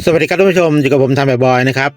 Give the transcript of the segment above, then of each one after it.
สวัสดีครับท่านผู้ชมอยู่กับผมทำแบบบอยนะครับ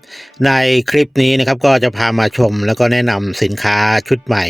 ในคลิปนี้นะครับก็จะพามาชมแล้วก็แนะนำสินค้าชุดใหม่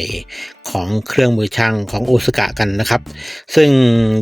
ของเครื่องมือช่างของโอสกะกันนะครับ ซึ่ง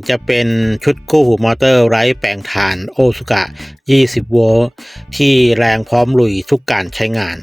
จะเป็นชุดคู่หูมอเตอร์ไร้แปลงถ่านโอสกะ 20 โวลต์ที่แรงพร้อมลุยทุกการใช้งาน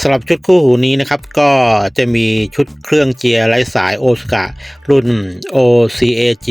สำหรับชุดคู่หูนี้นะครับก็จะมีชุดเครื่องเจียร์ไร้สายโอสกะรุ่น OCAG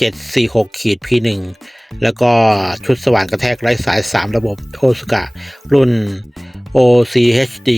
746-P1 แล้วก็ชุดสว่านกระแทกไร้สาย 3 ระบบโอสกะ รุ่น OCHD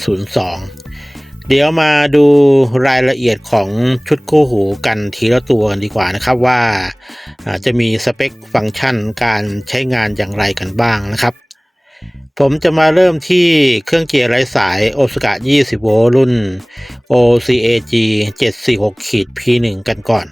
802 เดี๋ยวมาดูรายละเอียดของชุดคู่หูกันทีละตัวกันดีกว่านะครับว่าจะมีสเปคฟังก์ชันการใช้งานอย่างไรกันบ้างนะครับ ผมจะมาเริ่มที่เครื่องเกียร์ไร้สายโอสกะ 20 โวลต์รุ่น OCAG 746ขีด P1 กันก่อน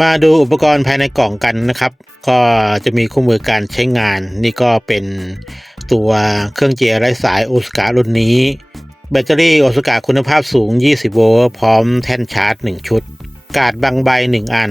มาดูอุปกรณ์ภายในกล่องกันนะครับ ก็จะมีคู่มือการใช้งาน นี่ก็เป็นตัวเครื่องเจียร์ไร้สายโอสการุ่นนี้ แบตเตอรี่โอสกาคุณภาพสูง 20 โวลต์พร้อมแท่นชาร์จ 1 ชุด กาดบางใบ 1 อัน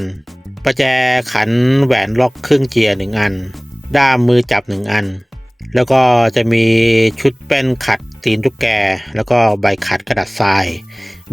ประแจขันแหวนล็อกเครื่องเจียร์1อัน ด้ามมือจับ 1 อัน แล้วก็จะมีชุดแป้นขัดตีนตุ๊กแก แล้วก็ใบขัดกระดาษทราย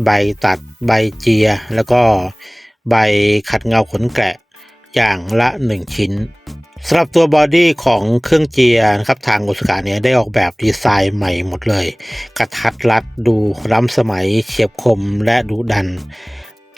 ใบตัดใบเจียแล้วก็ ใบขัดเงาขนแกะอย่างละ 1 ชิ้นสำหรับตัวบอดี้ของเครื่องเจียนะครับทางโอสกาเนี่ยได้ออกแบบดีไซน์ใหม่หมดเลย กระทัดรัดดูล้ำสมัยเฉียบคมและดุดัน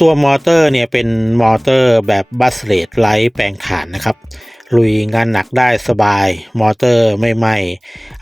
ตัวมอเตอร์เนี่ยเป็นมอเตอร์แบบบัสเลตไร้แปลงถ่านนะครับ ลุยงานหนักได้สบาย มอเตอร์ไม่ไหม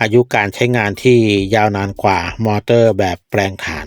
อายุการใช้งานที่ยาวนานกว่ามอเตอร์แบบแปลงถ่าน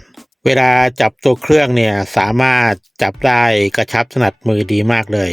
เวลาจับตัวเครื่องเนี่ยสามารถจับได้กระชับถนัดมือดีมากเลย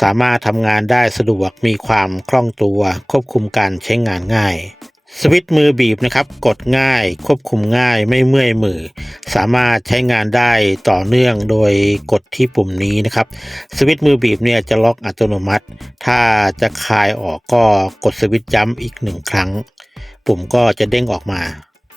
สามารถทำงานได้สะดวกมีความคล่องตัวควบคุมการใช้งานง่ายสวิตช์มือบีบนะครับ กดง่าย ควบคุมง่ายไม่เมื่อยมือ สามารถใช้งานได้ต่อเนื่องโดยกดที่ปุ่มนี้นะครับ สวิตช์มือบีบเนี่ยจะล็อกอัตโนมัติ ถ้าจะคลายออกก็กดสวิตช์ย้ำอีกหนึ่งครั้ง ปุ่มก็จะเด้งออกมา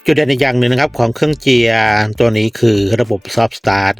จุดเด่นอีกอย่างหนึ่งนะครับของเครื่องเจียตัวนี้คือระบบ Soft Start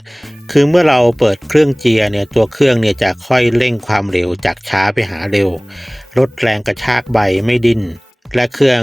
คือเมื่อเราเปิดเครื่องเจียเนี่ยตัวเครื่องเนี่ยจะค่อยเร่งความเร็วจากช้าไปหาเร็วลดแรงกระชากใบไม่ดิ้น และเครื่อง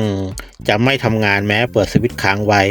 จะไม่ทำงานแม้เปิดสวิตช์ค้างไว้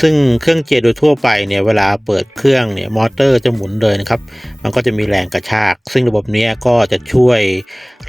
ซึ่งเครื่องเจียร์โดยทั่วไปเนี่ยเวลาเปิดเครื่องเนี่ยมอเตอร์จะหมุนเลยนะครับ มันก็จะมีแรงกระชาก ซึ่งระบบเนี้ยก็จะช่วย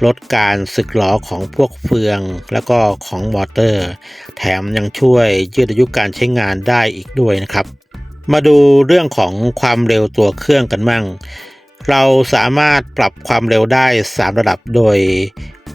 ลดการสึกหรอของพวกเฟืองแล้วก็ของมอเตอร์ แถมยังช่วยยืดอายุการใช้งานได้อีกด้วยนะครับ มาดูเรื่องของความเร็วตัวเครื่องกันมั่ง เราสามารถปรับความเร็วได้ 3 ระดับโดย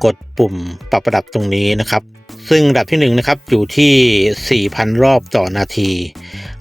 กดปุ่มปรับระดับตรงนี้นะครับ ซึ่งระดับที่ 1 นะครับ อยู่ที่ 4,000 รอบต่อนาที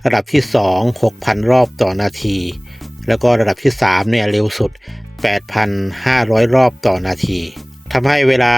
ระดับที่ 2 6,000 รอบต่อนาที แล้วก็ระดับที่ 3 เนี่ยเร็วสุด 8,500 รอบต่อนาทีทำให้เวลา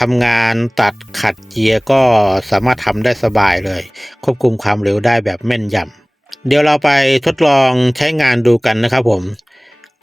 ทำงานตัดขัดเกียร์ก็สามารถทำได้สบายเลย ควบคุมความเร็วได้แบบแม่นยำเดี๋ยวเราไปทดลองใช้งานดูกันนะครับผม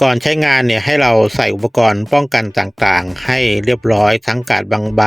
ก่อนใช้งานเนี่ยให้เราใส่อุปกรณ์ป้องกันต่างๆ ให้เรียบร้อยทั้งกาดบางใบ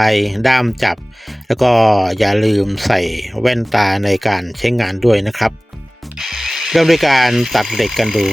ด้ามจับ แล้วก็อย่าลืมใส่แว่นตาในการใช้งานด้วยนะครับ เริ่มด้วยการตัดเหล็กกันดู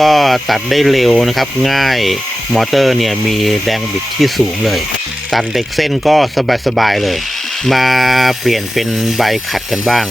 ก็ตัดได้เร็วนะครับ ง่ายมอเตอร์เนี่ยมีแรงบิดที่สูงเลย ตัดเหล็กเส้นก็สบายๆเลย มาเปลี่ยนเป็นใบขัดกันบ้าง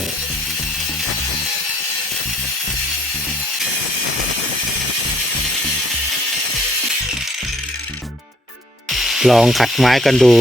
ลองขัดไม้กันดู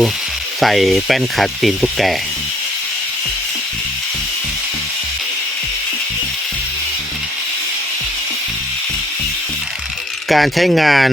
ใส่แป้นขัดตีนตุ๊กแก การใช้งาน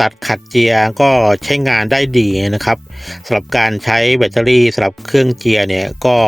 ตัดขัดเจียก็ใช้งานได้ดีนะครับสำหรับการใช้แบตเตอรี่สำหรับเครื่องเจียเนี่ยก็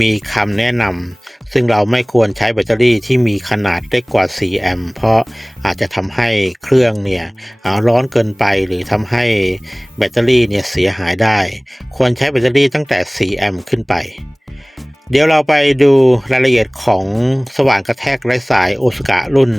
มีคำแนะนำซึ่งเราไม่ควรใช้แบตเตอรี่ที่มีขนาดเล็กกว่า 4 แอมป์เพราะอาจจะทำให้เครื่องเนี่ยร้อนเกินไปหรือทำให้แบตเตอรี่เนี่ยเสียหายได้ ควรใช้แบตเตอรี่ตั้งแต่ 4 แอมป์ขึ้นไป เดี๋ยวเราไปดูรายละเอียดของสว่านกระแทกไร้สายโอสกะรุ่น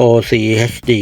OCHD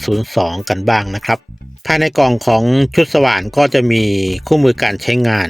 802 กันบ้างนะครับ ภายในกล่องของชุดสว่านก็จะมีคู่มือการใช้งาน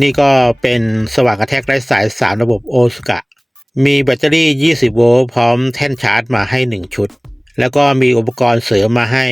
นี่ก็เป็นสว่างกระแทกไร้สาย 3 ระบบโอสกะ มีแบตเตอรี่ 20 โวลต์พร้อมแท่นชาร์จมาให้ 1 ชุด แล้วก็มีอุปกรณ์เสริมมาให้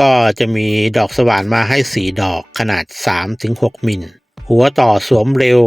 ก็จะมีดอกสว่านมาให้ 4 ดอกขนาด 3-6 มิล หัวต่อสวมเร็ว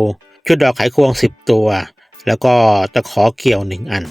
ชุดดอกไขควง 10 ตัว แล้วก็ตะขอเกี่ยว 1 อัน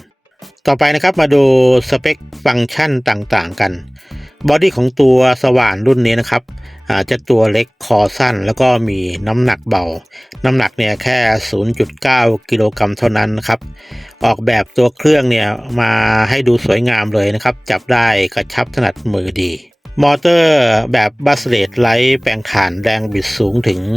ต่อไปนะครับมาดูสเปคฟังก์ชันต่างๆ กันบอดี้ของตัวสว่านรุ่นนี้นะครับจะตัวเล็กคอสั้น แล้วก็มีน้ำหนักเบา น้ำหนักเนี่ยแค่ 0.9 กิโลกรัมเท่านั้นนะครับ ออกแบบตัวเครื่องเนี่ยมาให้ดูสวยงามเลยนะครับ จับได้กระชับถนัดมือดี มอเตอร์แบบบัสเลตไลท์แปลงถ่านแรงบิดสูงถึง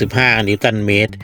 65 นิวตันเมตร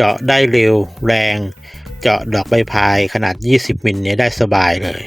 เจาะได้เร็วแรง เจาะดอกใบพายขนาด 20 มิลเนี่ยได้สบายเลย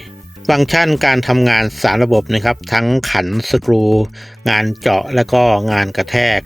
ฟังก์ชันการทำงานสามระบบนะครับ ทั้งขันสกรู งานเจาะและก็งานกระแทก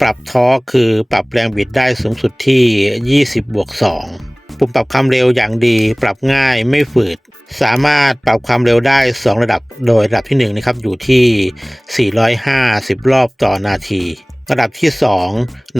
ปรับท้อคคือปรับแรงบิดได้สูงสุดที่ 20 บวก 2ปุ่มปรับความเร็วอย่างดีปรับง่ายไม่ฝืด สามารถปรับความเร็วได้ 2 ระดับ โดยระดับที่1นะครับอยู่ที่ 450 รอบต่อนาที ระดับที่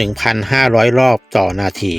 2 1,500 รอบต่อนาที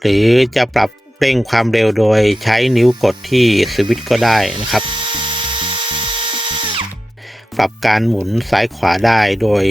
หรือจะปรับเร่งความเร็วโดยใช้นิ้วกดที่สวิตช์ก็ได้นะครับ ปรับการหมุนซ้ายขวาได้โดย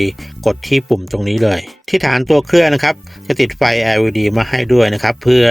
กดที่ปุ่มตรงนี้เลย ที่ฐานตัวเครื่องนะครับ จะติดไฟ LED มาให้ด้วยนะครับ เพื่อ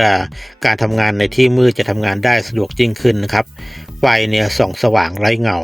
การทำงานในที่มืดจะทำงานได้สะดวกยิ่งขึ้นนะครับ ไฟเนี่ยส่องสว่างไร้เงา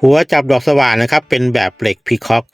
หัวจับดอกสว่านนะครับ เป็นแบบเหล็กพีคอก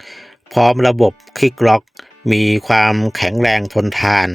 พร้อมระบบคลิกล็อก มีความแข็งแรงทนทาน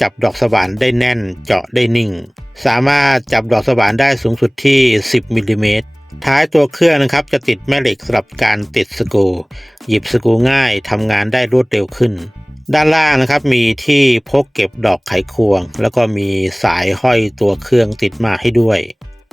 จับดอกสว่านได้แน่นเจาะได้นิ่ง สามารถจับดอกสว่านได้สูงสุดที่ 10มิลลิเมตรท้ายตัวเครื่องนะครับจะติดแม่เหล็กสำหรับการติดสกรูหยิบสกรูง่ายทำงานได้รวดเร็วขึ้น ด้านล่างนะครับมีที่พกเก็บดอกไขควง แล้วก็มีสายห้อยตัวเครื่องติดมาให้ด้วย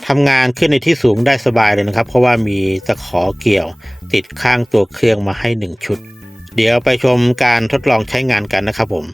ทำงานขึ้นในที่สูงได้สบายเลยนะครับ เพราะว่ามีตะขอเกี่ยวติดข้างตัวเครื่องมาให้ 1 ชุด เดี๋ยวไปชมการทดลองใช้งานกันนะครับผม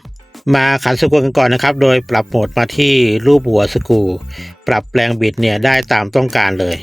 มาขันสกรูกันก่อนนะครับ โดยปรับโหมดมาที่รูปหัวสกรูปรับแรงบิดเนี่ยได้ตามต้องการเลย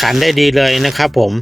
ขันได้ดีเลยนะครับผม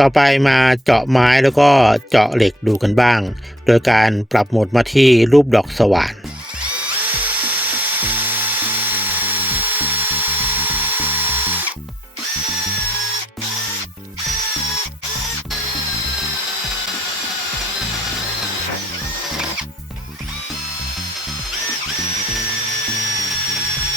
ต่อไปมาเจาะไม้แล้วก็เจาะเหล็กดูกันบ้าง โดยการปรับโหมดมาที่รูปดอกสว่าน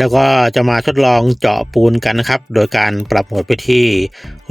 แล้วก็จะมาทดลองเจาะปูนกันนะครับ โดยการปรับโหมดไปที่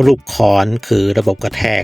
รูปคอนคือระบบกระแทก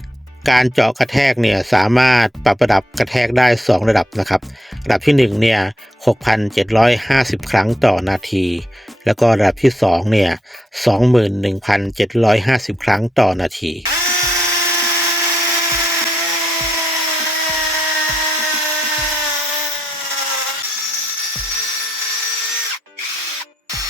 การเจาะกระแทกเนี่ยสามารถปรับระดับกระแทกได้ 2 ระดับนะครับ ระดับที่1เนี่ย6,750 ครั้งต่อนาที แล้วก็ระดับที่2เนี่ย21,750 ครั้งต่อนาที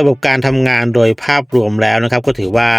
ระบบการทำงานโดยภาพรวมแล้วนะครับ ก็ถือว่า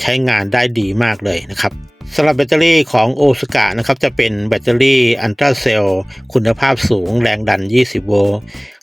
ใช้งานได้ดีมากเลยนะครับสำหรับแบตเตอรี่ของโอสกะนะครับจะเป็นแบตเตอรี่อันตราเซลคุณภาพสูงแรงดัน 20 โวลต์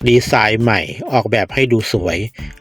ดีไซน์ใหม่ออกแบบให้ดูสวย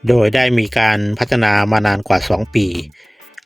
โดยได้มีการพัฒนามานานกว่า 2 ปี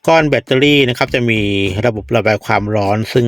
ก้อนแบตเตอรี่นะครับจะมีระบบระบายความร้อนซึ่ง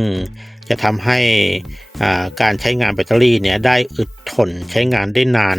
จะทำให้การใช้งานแบตเตอรี่เนี่ยได้อึดทนใช้งานได้นาน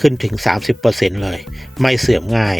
ขึ้นถึง 30%เลย ไม่เสื่อมง่าย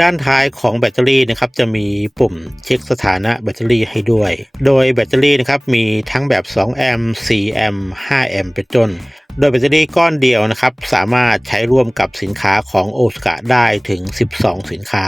ด้านท้ายของแบตเตอรี่นะครับจะมีปุ่มเช็คสถานะแบตเตอรี่ให้ด้วย โดยแบตเตอรี่นะครับมีทั้งแบบ2แอมป์4แอมป์5แอมป์เป็นต้นโดยแบตเตอรี่ก้อนเดียวนะครับสามารถใช้ร่วมกับสินค้าของโอสกาได้ถึง 12 สินค้า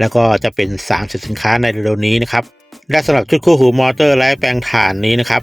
แล้วก็จะเป็น 30 สินค้าในเร็วนี้นะครับ และสำหรับชุดคู่หูมอเตอร์และแปลงถ่านนี้นะครับ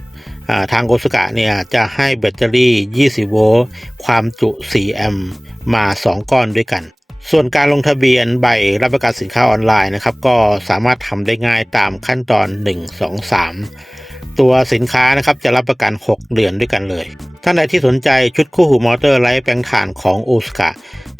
ทางโอสกะเนี่ยจะให้แบตเตอรี่ 20 โวลต์ความจุ 4 แอมป์มา 2 ก้อนด้วยกัน ส่วนการลงทะเบียนใบรับประกันสินค้าออนไลน์นะครับ ก็สามารถทำได้ง่ายตามขั้นตอน 1 2 3 ตัวสินค้านะครับจะรับประกัน 6 เดือนด้วยกันเลย ท่านใดที่สนใจชุดคู่หูมอเตอร์ไร้แปลงถ่านของโอสกะ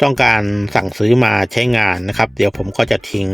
ต้องการสั่งซื้อมาใช้งานนะครับ เดี๋ยวผมก็จะทิ้ง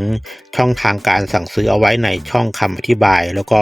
ช่องทางการสั่งซื้อเอาไว้ในช่องคำอธิบาย แล้วก็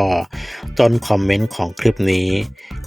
ต้นคอมเมนต์ของคลิปนี้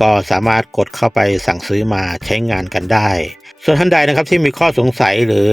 ก็สามารถกดเข้าไปสั่งซื้อมาใช้งานกันได้ ส่วนท่านใดนะครับที่มีข้อสงสัยหรือ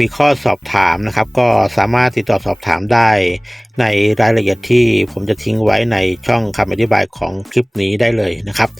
มีข้อสอบถามนะครับ ก็สามารถติดต่อสอบถามได้ ในรายละเอียดที่ผมจะทิ้งไว้ในช่องคำอธิบายของคลิปนี้ได้เลยนะครับ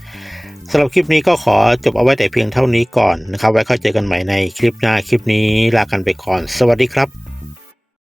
สำหรับคลิปนี้ก็ขอจบเอาไว้แต่เพียงเท่านี้ก่อนนะครับ ไว้ค่อยเจอกันใหม่ในคลิปหน้าคลิปนี้ลากันไปก่อน สวัสดีครับ